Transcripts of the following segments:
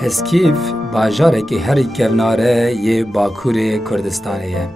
Heskîf bajarekî herî kevnare yê Bakurê Kurdistanê ye.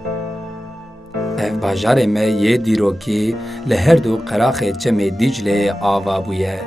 Ev bajarê me yê dîrokî li herdu qeraxê Çemê Dîcleyê ava bûye.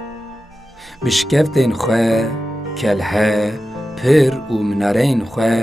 Bi şikeftên xwe, kelhe, pir û minareyên xwe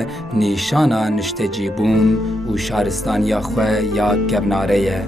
nîşana niştecîbûn û şaristaniya xwe ya kevnare ye.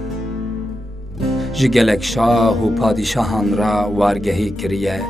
Ji gelek şah û padîşahan re wargehî kiriye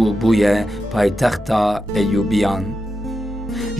û bûye paytexta Eyûbiyan.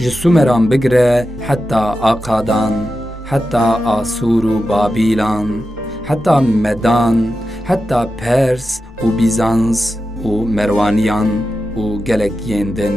Ji Sumeran bigire heta Akadan, heta Asûr û Babîlan, heta Medan, heta Pers, û Bîzans û Merwaniyan û gelek yên din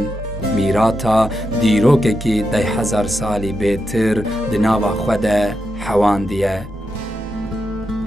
mîrata dîrokekî deh hezar salî bêtir di nava xwe de hewandiye.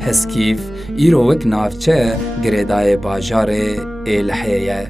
Heskîf îro wek navçe girêdayê bajarê Êlihê ye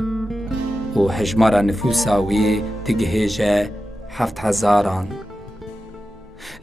û hejmara nifûsa wî digihêje heft hezaran.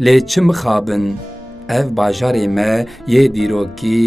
Lê çi mixabin, ev bajarê me yê dîrokî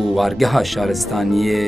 û wargeha şaristaniyê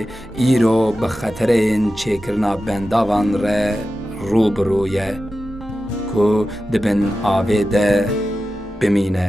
îro bi xetereyên çêkirina bendavan re rû bi rû ye ku di bin avê de bimîne.